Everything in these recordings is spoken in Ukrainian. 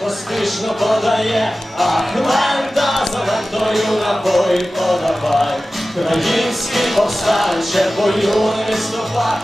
поспішно подає, ах, лента за лентою напої подавай. Український повстанче бою не виступай.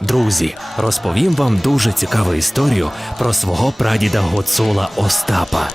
Друзі, розповім вам дуже цікаву історію про свого прадіда Гоцула Остапа.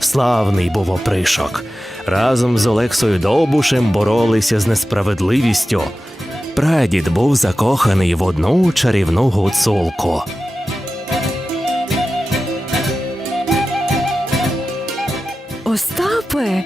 Славний був опришок. Разом з Олексою Довбушем боролися з несправедливістю. Прадід був закоханий в одну чарівну гуцулку. Остапе,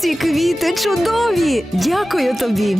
ці квіти чудові! Дякую тобі.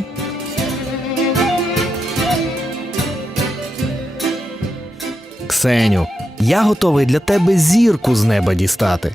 Ксеню, я готовий для тебе зірку з неба дістати.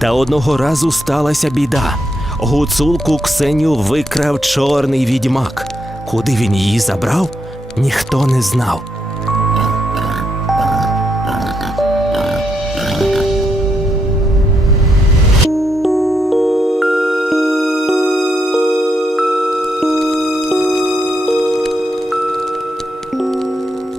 Та одного разу сталася біда. Гуцулку Ксеню викрав чорний відьмак. Куди він її забрав, ніхто не знав.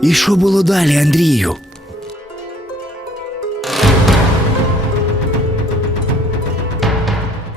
І що було далі, Андрію?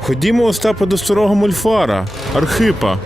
Ходімо, Остапа, до старого мольфара, Архипа.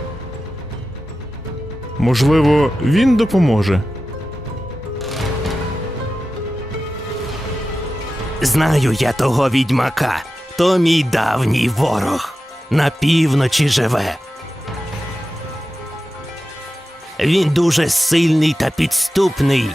Можливо, він допоможе. Знаю я того відьмака. То мій давній ворог. На півночі живе. Він дуже сильний та підступний.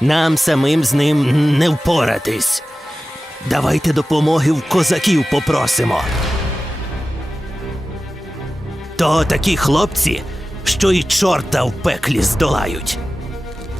Нам самим з ним не впоратись. Давайте допомоги в козаків попросимо. То такі хлопці, що й чорта в пеклі здолають.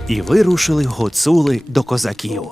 І вирушили гоцули до козаків.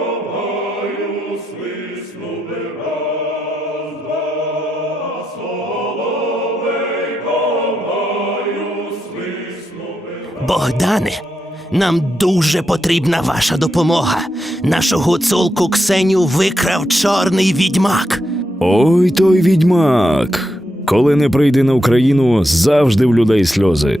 Богдане, нам дуже потрібна ваша допомога. Нашу гуцулку Ксеню викрав чорний відьмак. Ой той відьмак. Коли не прийде на Україну, завжди в людей сльози.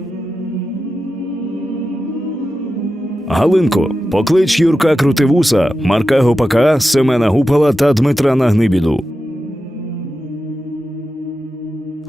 Галинко, поклич Юрка Крутивуса, Марка Гопака, Семена Гупала та Дмитра Нагнибіду.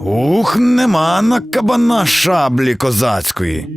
Ух, нема на кабана шаблі козацької.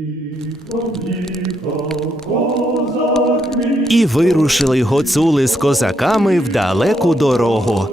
І вирушили гоцули з козаками в далеку дорогу.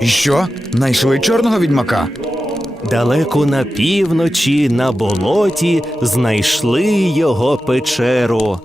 І що? Найшли чорного відьмака? Далеко на півночі на болоті знайшли його печеру.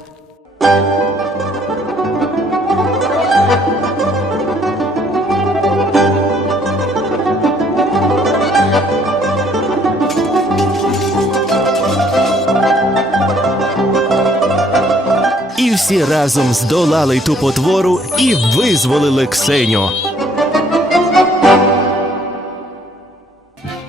Всі разом здолали ту потвору і визволили Ксеню.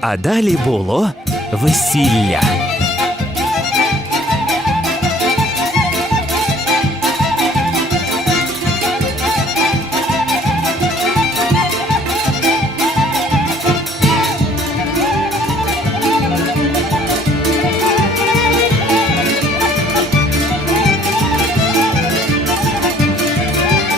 А далі було весілля.